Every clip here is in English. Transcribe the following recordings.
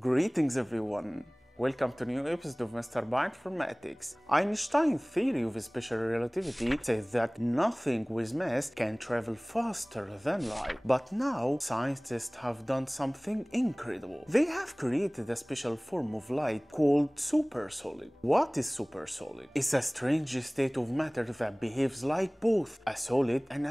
Greetings everyone! Welcome to a new episode of Mr. BioinformatiX. Einstein's theory of special relativity says that nothing with mass can travel faster than light. But now, scientists have done something incredible. They have created a special form of light called supersolid. What is supersolid? It's a strange state of matter that behaves like both a solid and a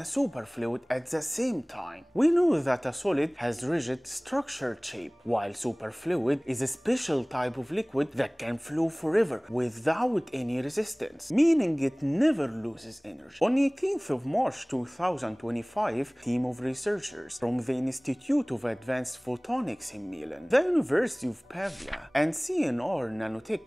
superfluid at the same time. We know that a solid has rigid structured shape, while superfluid is a special type of liquid that can flow forever without any resistance, meaning it never loses energy. On 18th of March 2025, a team of researchers from the Institute of Advanced Photonics in Milan, the University of Pavia, and CNR Nanotec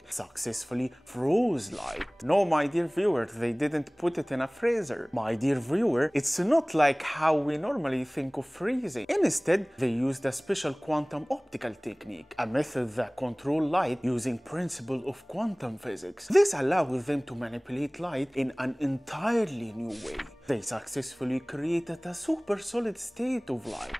successfully froze light. No, my dear viewer, they didn't put it in a freezer. My dear viewer, it's not like how we normally think of freezing. Instead, they used a special quantum optical technique, a method that controls light using principle of quantum physics. This allows them to manipulate light in an entirely new way. They successfully created a super solid state of light.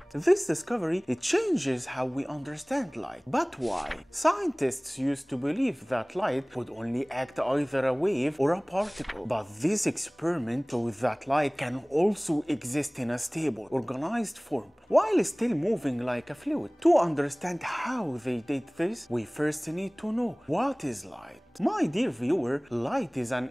This discovery it changes how we understand light. But why? Scientists used to believe that light would only act either a wave or a particle. But this experiment shows that light can also exist in a stable, organized form while still moving like a fluid. To understand how they did this, we first need to know what is light. My dear viewer, light is an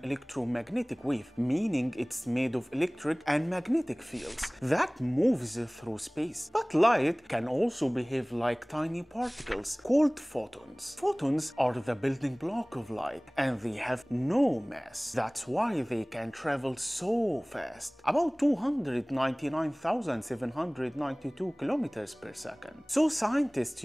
electromagnetic wave, meaning it's made of electric and magnetic fields that moves through space. But light can also behave like tiny particles called photons. Photons are the building block of light and they have no mass. That's why they can travel so fast, about 299,792 kilometers per second. So scientists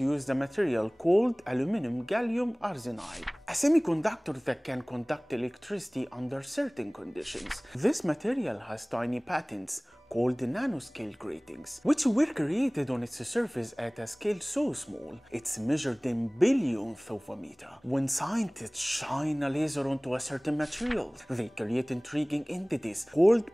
use a material called aluminum gallium arsenide, a semiconductor that can conduct electricity under certain conditions. This material has tiny patents called nanoscale gratings, which were created on its surface at a scale so small it's measured in billionth of a meter. When scientists shine a laser onto a certain material, they create intriguing entities called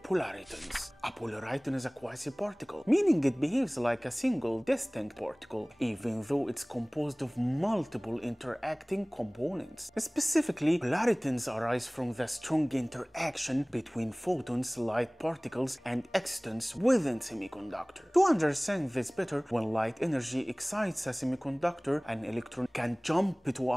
polaritons. A polariton is a quasi-particle, meaning it behaves like a single distinct particle, even though it's composed of multiple interacting components. Specifically, polaritons arise from the strong interaction between photons, light particles, and excitons within semiconductor. To understand this better, when light energy excites a semiconductor, an electron can jump to a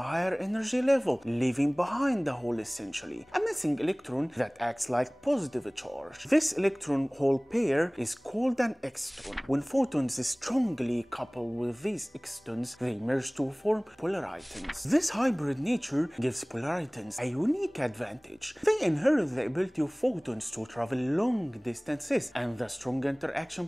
higher energy level, leaving behind the hole essentially, a missing electron that acts like positive charge. This electron hole pair is called an exton. When photons strongly couple with these excitons, they merge to form polaritons. This hybrid nature gives polaritons a unique advantage. They inherit the ability of photons to travel long distances and the strong interaction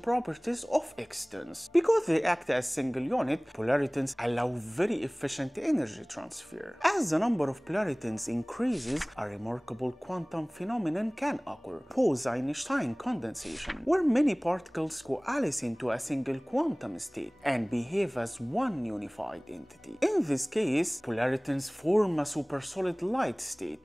properties of excitons. Because they act as a single unit, polaritons allow very efficient energy transfer. As the number of polaritons increases, a remarkable quantum phenomenon can occur, Bose-Einstein condensation, where many particles coalesce into a single quantum state and behave as one unified entity. In this case, polaritons form a supersolid light state.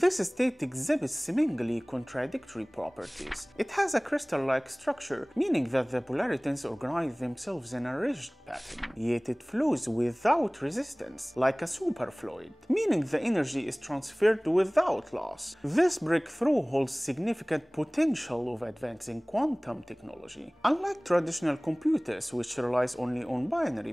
This state exhibits seemingly contradictory properties. It has a crystal-like structure, meaning that the polaritons organize themselves in a rigid pattern, yet it flows without resistance, like a superfluid, meaning the energy is transferred without loss. This breakthrough holds significant potential of advancing quantum technology. Unlike traditional computers, which relies only on binary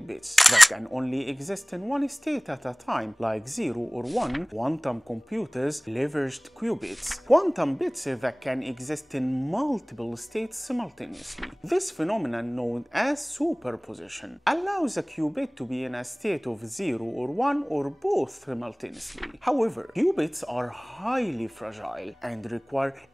bits that can only exist in one state at a time, like 0 or 1, quantum computers leveraged qubits, quantum bits that can exist in multiple states simultaneously. This phenomenon, known as superposition, allows a qubit to be in a state of 0 or 1 or both simultaneously. However, qubits are highly fragile and require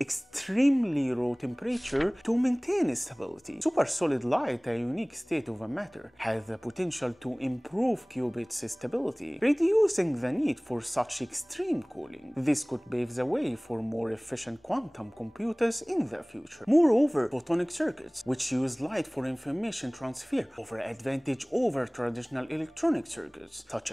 extremely low temperature to maintain stability. Supersolid light, a unique state of a matter, has the potential to improve qubits stability, reducing the need for such extreme cooling. This could pave the way for more efficient quantum computers in the future. Moreover, photonic circuits, which use light for information transfer, offer advantage over traditional electronic circuits, such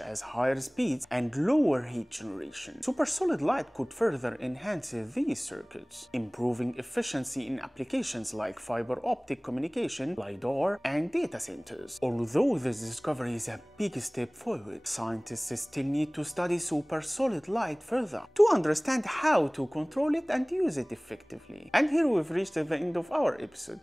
as higher speeds and lower heat generation. Supersolid light could further enhance these circuits, improving efficiency in applications like fiber optic communication, LiDAR, and data centers. Although this discovery is a big step forward, scientists still need to study supersolid light further to understand how to control it and use it effectively. And here we've reached the end of our episode.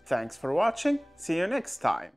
Thanks for watching, see you next time.